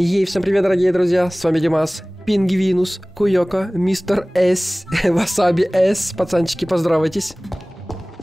Ей, всем привет, дорогие друзья, с вами Димас, Пингвинус, Куёко, Мистер С, Васаби С, пацанчики, поздоровайтесь.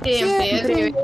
Всем привет, привет.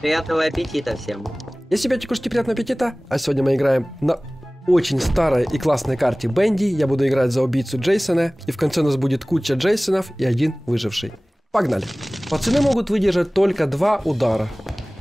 Приятного аппетита всем. Если опять кушайте приятного аппетита, а сегодня мы играем на очень старой и классной карте Бенди, я буду играть за убийцу Джейсона, и в конце у нас будет куча Джейсонов и один выживший. Погнали. Пацаны могут выдержать только два удара.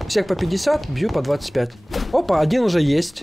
Всех по 50, бью по 25. Опа, один уже есть.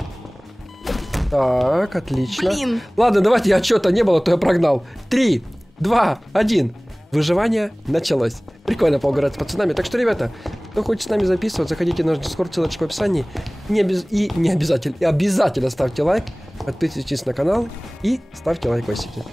Так, отлично. Блин. Ладно, давайте я что-то не было, то я прогнал. Три, два, один. Выживание началось. Прикольно поугарать с пацанами. Так что, ребята, кто хочет с нами записывать, заходите на наш дискорд, ссылочка в описании. Не обез... И не обязательно, и обязательно ставьте лайк, подписывайтесь на канал и ставьте лайкосики.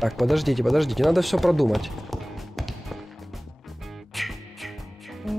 Так, подождите, подождите, надо все продумать.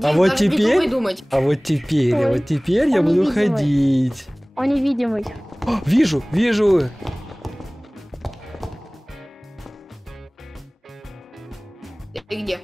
А вот Даже не теперь- думай думать. А вот теперь, а вот теперь я он буду невидимый. ходить. Он невидимый. О, вижу, вижу. Ты где?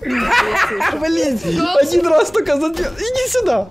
Блин, один раз только задел. Иди сюда.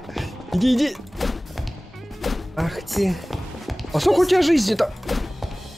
Иди, иди. Ах ты. А сколько у тебя жизни-то?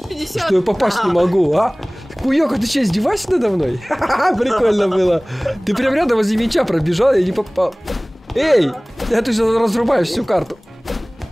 50. Что я попасть не могу, а? Куёка, ты что, издеваешься надо мной? Прикольно было. Ты прям рядом возле мяча пробежал, я не попал. Эй, я тут сейчас разрубаю всю карту.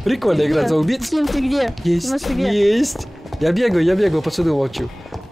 Прикольно играть за убийц. Дим, ты где? Есть, ты где? есть. Я бегаю, я бегаю, пацаны молчу.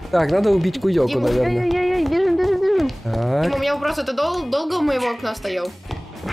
Так, надо убить Куёку, наверное. Ой-ой-ой, бежим, бежим, бежим. Так. Дима, у меня вопрос, это дол- долго у моего окна стоял?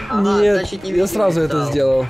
Ага, Нет, значит, не я сразу это сделал.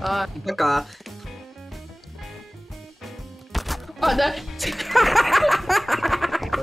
А, Пока. а, да?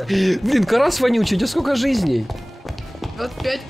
Блин, карас вонючий, у тебя сколько жизней? 25.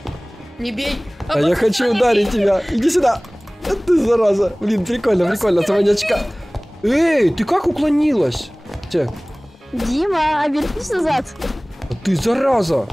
Не бей. А я хочу ударить тебя. Иди сюда. А Ты зараза. Блин, прикольно, прикольно, звонячка. Эй, ты как уклонилась? Те, Дима, обернись назад. а ты зараза.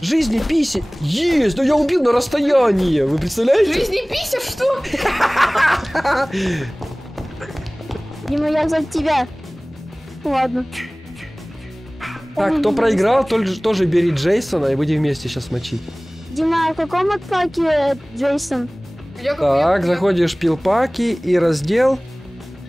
Жизни писи. Есть, но я убил на расстоянии. Вы представляете? Жизни пися, что? Дима, я за тебя. Ладно. Так, кто проиграл, тоже, тоже бери Джейсона и будем вместе сейчас мочить. Дима, а в каком отпаке э, Джейсон? Я Так, заходишь в пилпаки и раздел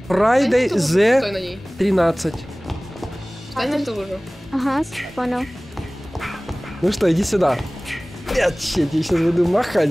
Friday the ней. 13. Встань на ту же. Ага, понял. Ну что, иди сюда. Нет, щит, я сейчас буду махать.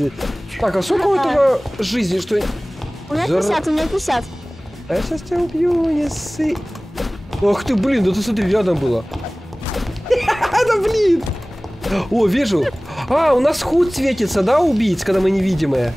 Так, а сколько у этого жизни, что... я- У меня Зара- 50, у меня 50. А я сейчас тебя убью, не ссы. Ох ты, блин, да ты смотри, рядом было. Да блин. О, вижу. А, у нас худ светится, да, убийц, когда мы невидимые?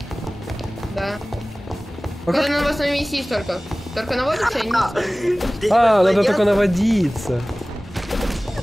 Да. А, Когда как- на вас навестись только. Только наводится и не... Ты а надо только наводиться.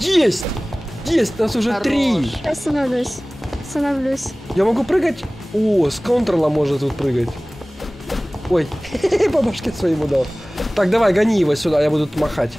Есть! Есть, нас уже Хорош. три. Остановлюсь. Остановлюсь. Я могу прыгать? О, с контрола можно тут прыгать. Ой, по башке своему дал. Так, давай, гони его сюда, я буду тут махать.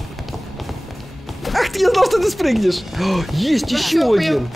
Ах ты, я знал, что ты спрыгнешь. О, Есть Да еще всё, один.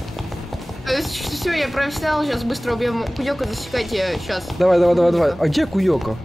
Все, я профессионал, сейчас быстро убьем. Куёка, засекайте сейчас. Давай, давай, давай, давай. А где Куёко?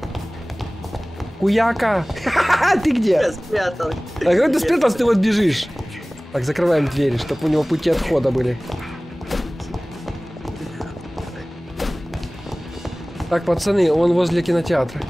Куяка! Ты где? Я спрятал. А как ты спрятался, ты вот бежишь? Так, закрываем двери, чтобы у него пути отхода были. Так, пацаны, он возле кинотеатра.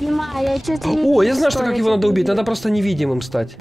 Дима, я что-то не О, я знаю, что как его надо убить. Надо просто невидимым стать.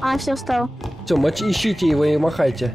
А, все, встал. Все, моч- ищите его и махайте.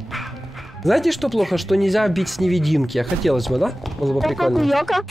Знаете, что плохо? Что нельзя бить с невидимки. А хотелось бы, да? Было бы Как прикольно. Йока?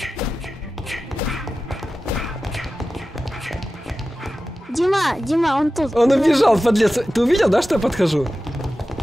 Дима, Дима, он тут. Он убежал, подлец. Ты увидел, да, что я подхожу?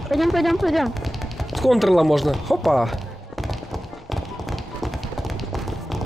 Пойдем, пойдем, пойдем. С контрола можно. Хопа.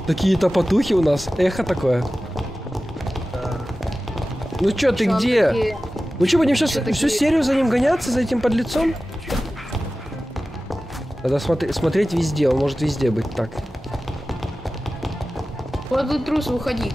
Такие-то потухи у нас. Эхо такое. Ну чё, ты Чё, где? такие? Ну что, будем сейчас Чё всю такие? серию за ним гоняться, за этим подлецом? Надо смотри- смотреть везде, он может везде быть так. Подлый трус, выходи.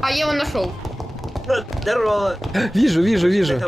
А я его нашел. Здорово. Вижу, вижу, вижу.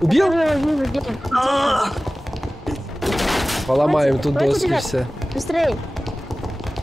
Убил? А, Поломаем тут доски все. Быстрей.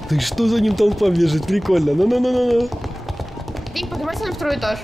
Ты что за ним толпа бежит? Прикольно. Ну-ну-ну-ну. Ты поднимайся на второй этаж.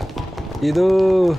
Иду.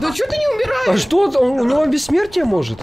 Да что ты не А умираешь? что? Он, у него бессмертие может?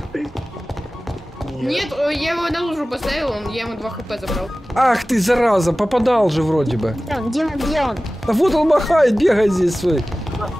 Нет, о, я его на лужу поставил, он, я ему 2 хп забрал. Ах ты, зараза, попадал же вроде бы. Где он? Где он? А вот он махает, бегает здесь свой.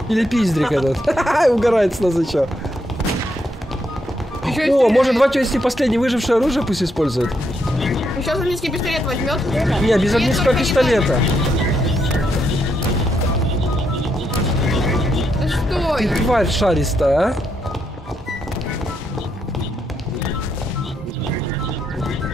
Или пиздрик этот. Ха-ха, Угорает с нас. Еще О, может, давайте, если последний выжившее оружие пусть использует. Сейчас английский пистолет возьмет. Не, без не пистолета. Да стой! Тварь шаристая, а?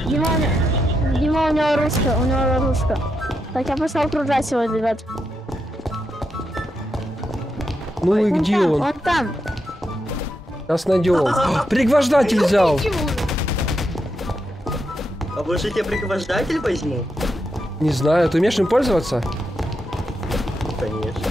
Дима, у- Дима, у него ружка, у него ружка. Так, я пошел окружать его, ребят. Ну и Он где там, он? он там. Сейчас найдем. Пригвождатель взял. А может я пригвождатель возьму? Не знаю, ты умеешь им пользоваться? Конечно.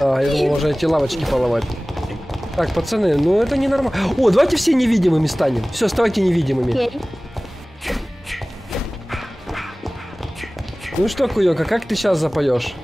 А, я думал, можно эти лавочки поломать. Так, пацаны, ну это не нормально. О, давайте все невидимыми станем. Все, ставайте невидимыми. Окей. Ну что, Куёка, как ты сейчас запоешь?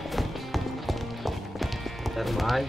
Нормально.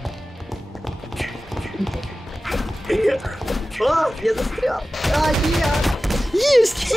А, я застрял. А, нет. Есть!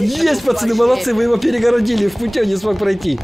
Есть, пацаны, молодцы, вы его перегородили, в пути он не смог пройти.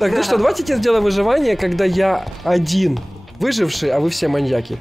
Так, ну что, давайте теперь сделаем выживание, когда я один выживший, а вы все маньяки.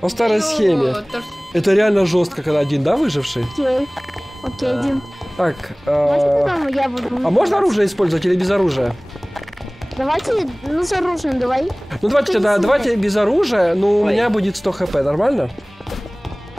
По старой схеме. Это реально жестко, когда один, да, выживший? Окей. Да. Дим. Так, э, я буду. а можно оружие использовать или без оружия? Давайте, ну, с оружием давай. Ну давайте тогда, Принесу. давайте без оружия, но у Ой. меня будет 100 хп, нормально?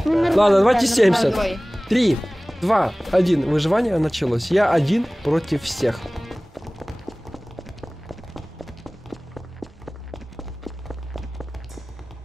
Ну, нормально, Ладно, давайте да, 70. Давай. Три, два, один, выживание началось. Я один против всех.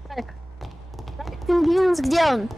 Так. Так, Пингвинус, где он?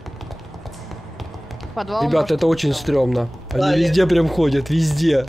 Подвал. Ребята, может. это очень стрёмно. Они Да, я- везде прям ходят, везде.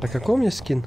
А какой у меня скин?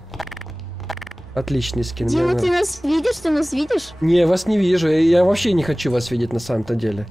Отличный скин. Дима, ты нас видишь? Ты нас видишь? Не, вас не вижу. Я, я вообще не хочу вас видеть на самом-то деле.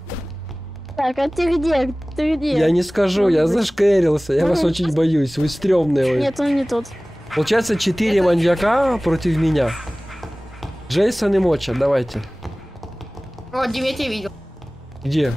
Так, а ты где? Ты где? Я не скажу, я зашкерился. Я вас Мгм. очень боюсь. Вы стрёмные. вы. Нет, он не тут. Получается, четыре маньяка против меня. Джейсон и Моча, давайте. О, Дим, я тебя видел. Где?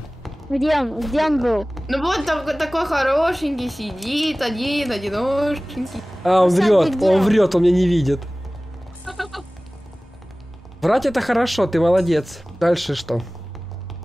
Где он? Где он был? Ну вот там такой хорошенький сидит, один, одиношенький. А, он сам врет, он врет, он меня не видит. Врать это хорошо, ты молодец. Дальше что?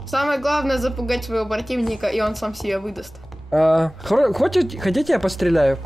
Самое главное запугать своего противника, и он сам себя выдаст. А, хоро- хотите, хотите я постреляю?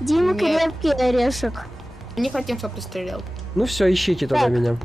Дима Нет. крепкий орешек. Не хотим, чтобы ты стрелял. Ну все, ищите тогда Так. меня.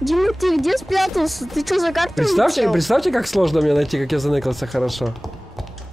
Дима, ты где спрятался? Ты что за картой Представьте, улетел? представьте, как сложно мне найти, как я заныкался хорошо.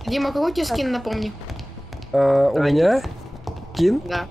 Дима, какой у тебя скин, напомни? А, у меня скин, Да.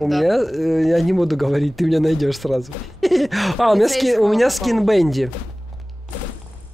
у Да. меня, э, я не буду говорить, ты меня найдешь сразу. А, у меня скин, у меня скин Бенди.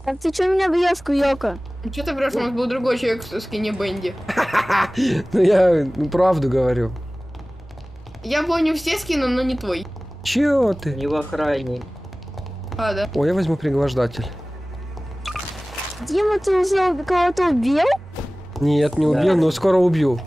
Так ты что меня бьешь, Куёка? Че ты врешь, у нас был другой человек в скине Бенди. Ну я ну, правду говорю. Я помню все скины, но не твой. Чё ты? Не в охране. А, да. Ой, я возьму приглаждатель. Дима, ты уже кого-то убил? Нет, не убил, Да. но скоро убью.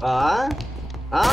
А? А,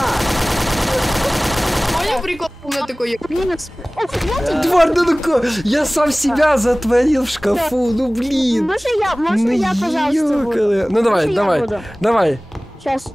Понял прикол? У меня такой... О, хватит. Тварь, ну ну Я сам себя затворил в шкафу, ну блин. Можно я, можно Ну, я, пожалуйста, буду? ёкало. Ну давай, давай, давай. Сейчас.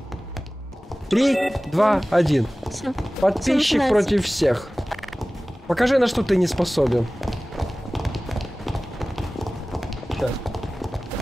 Три, два, один. Подписчик против всех. Покажи, на что ты не способен. Щас.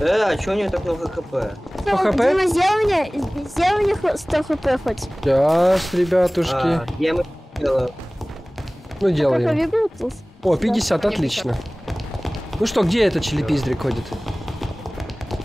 Э, а чё у него так много хп? По хп? Дима, сделай мне, сделай мне хо- 100 хп хоть. Сейчас, ребятушки. А, я ему сделаю. Ну делаем. О, 50, Мне отлично. Ну что, где этот челепиздрик ходит?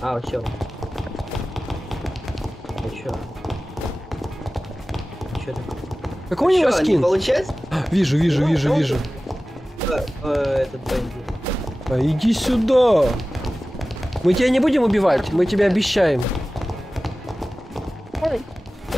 А, вот чё. Ну чё? Чё такое? Какой у него Чё, не скин? получается? Вижу, вижу, Ну, вижу, ну, вижу. Э, э, этот бандит. А иди сюда. Мы тебя не будем убивать, мы тебя обещаем.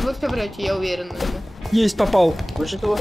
Вы все врете, я уверен. наверное. Есть, попал. Может его,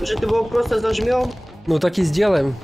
может его просто зажмем? Ну так и сделаем.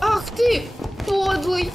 Ах ты, подлый.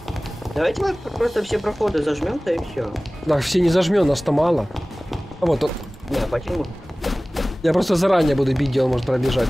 Давайте мы просто все проходы зажмем-то и все. Так, все не зажмем, нас-то мало. А вот, он. Не, а почему? Я просто заранее буду бить, где он может пробежать.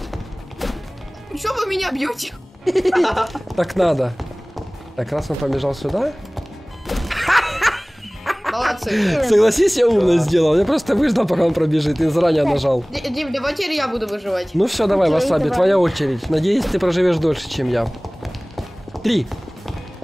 Что вы меня бьете? Так надо. Так, раз он побежал сюда. Молодцы. Согласись, я умно сделал. Я просто выждал, пока он пробежит, и заранее нажал. Ди- Дим, давай теперь я буду выживать. Ну все, давай, Васаби, твоя очередь. Надеюсь, ты проживешь дольше, чем я. Три,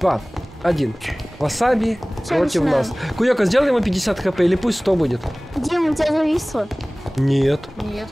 два, один. Васаби против нас. Куёка, сделай ему 50 хп или пусть 100 будет. Дим, у тебя зависло. Нет. Нет.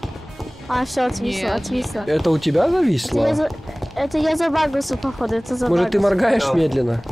А, все, отвисло, Нет, отвисло. Это у тебя Это я, зависло? за... это я забагался, походу, это забагался. Может, ты моргаешь Да. медленно?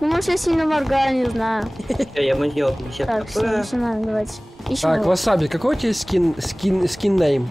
Ну, может, я сильно моргаю, не знаю. Я 50 Так, все, начинаем, давайте. Ищем Так. Васаби, какой у тебя скин, скин, скин нейм?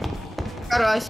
Карась.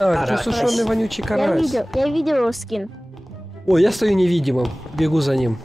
А, Карась. ты сушеный вонючий Я карась. видел, я видел его скин. Ой, я стою невидимым, бегу за ним.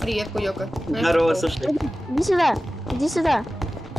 Привет, Куёка. Здорово, слушай. Иди сюда, иди сюда.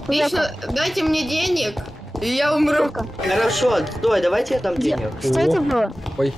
Лично дайте мне денег, и я умру. Хорошо, стой, давайте я дам денег. Что это было? Ой,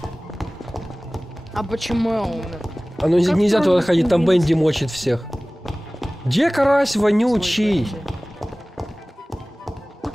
А почему я умер? а ну Как нельзя туда ходить, там? Бенди мочит всех. Где карась вонючий?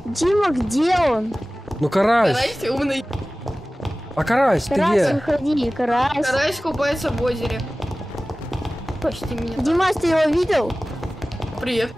Дима, где он? Ну карась, Карась умный. а карась, ты Карась, где? выходи, Карась. Карась купается в озере. Почти меня. Димас, ты его видел? Привет.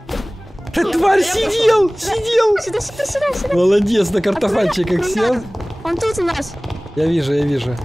Ты тварь сидел, сидел. Сюда, сюда, сюда, сюда. Молодец, на картофанчик как сел. Он тут у нас. Я вижу, я вижу.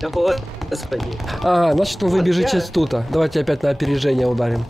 Да вот, господи. А, значит он выбежит я- сейчас тут. Давайте опять на опережение ударим.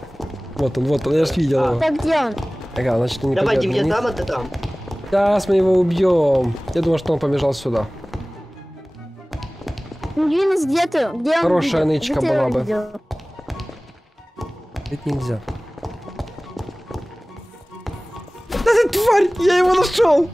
Вот он, вот он, я же видел А. его. Так, где он? Ага, значит он не Давай, пойдет Дим, я вниз. там, а ты там. Сейчас мы его убьем. Я думаю, что он побежал сюда. Пингвинус, где ты? Где он? Хорошая видел? нычка была бы. видел? Это нельзя. Тварь! Я его нашел!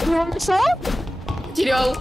Ты его нашел? Терял.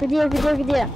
Где, где, где?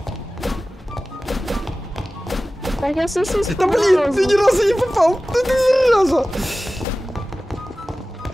Так, я слышу Да блин, ты ни разу не попал! Да ты зараза!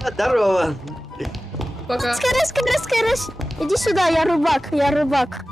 А, Здорово. Пока. Скорей, скорей, скорей. Иди сюда, я рыбак, я рыбак.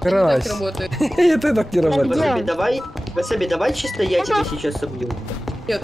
Так работает. Это так не Где работает. Давай, Васаби, давай чисто я тебя сейчас убью. Нет.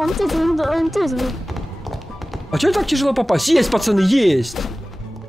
Он тут, он, он тут. А что так тяжело попасть? Есть, пацаны, есть!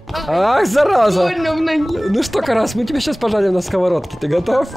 Ах, зараза! Больно в ноге. Ну что, Карас, мы тебя сейчас пожарим на сковородке. Ты готов?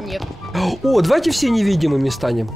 Нет. О, давайте все невидимыми станем.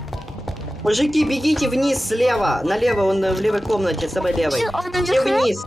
Мужики, бегите вниз слева. Налево, он э, в левой комнате, самой левой. Все вниз.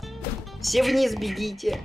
Все вниз бегите.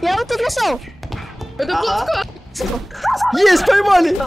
Я вот тут нашел. Это Ага. Есть, поймали!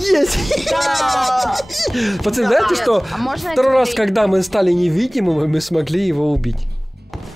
Есть! Пацаны, знаете что? А Второй раз, когда мы стали невидимыми, мы смогли его убить.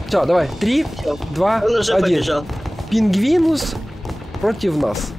Все, давай. Три, два, один. Пингвинус против нас.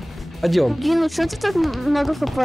Он? Блин, что ты так много HP?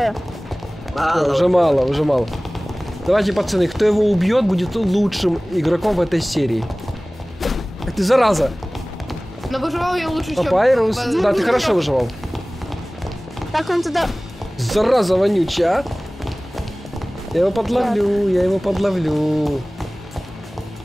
Мало. Уже мало, уже мало. Давайте, пацаны, кто его убьет, будет лучшим игроком в этой серии. Ах ты зараза! Но выживал я лучше, чем... Папайрус. Да, ты хорошо выживал. Так он туда... Зараза вонючая, а? Я его подловлю, я его подловлю.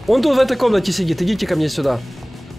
Он тут в этой комнате сидит, идите ко мне сюда.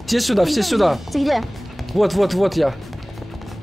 Все сюда, все сюда. Ты где? Вот, вот, вот я.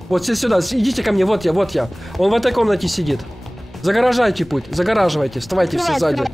Вот все сюда, идите ко мне, вот я, вот я. Он в этой комнате сидит. Загораживайте путь, загораживайте, вставайте все Открывай, сзади.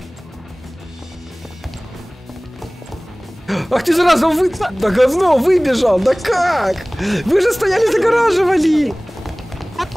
Ах ты зараза, вы... Да говно, выбежал, да как? Вы же стояли, загораживали.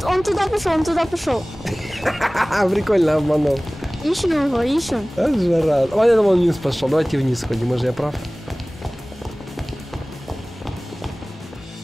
Он туда пошел, он туда пошел. Прикольно обманул. Ищем его, ищем. А, жара. А я думал, вниз пошел. Давайте вниз сходим, может я прав.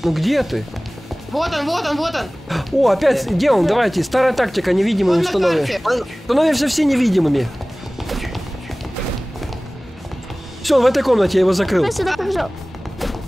Ну где ты? Вот он, вот он, вот он. О, опять, где он? Давайте, старая тактика, невидимыми Он становимся. Он... Становимся все невидимыми. Все, он в этой комнате, я его закрыл. Сюда побежал?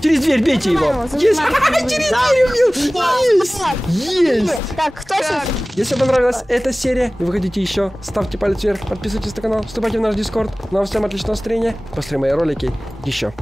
Через дверь бейте его. Есть! Через дверь убил! Есть! Есть! Так, кто сейчас? Если вам понравилась эта серия и вы хотите еще, ставьте палец вверх, подписывайтесь на канал, вступайте в наш дискорд. Ну а всем отличного настроения, посмотрим мои ролики еще.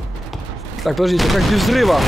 Так, подождите, как без взрыва?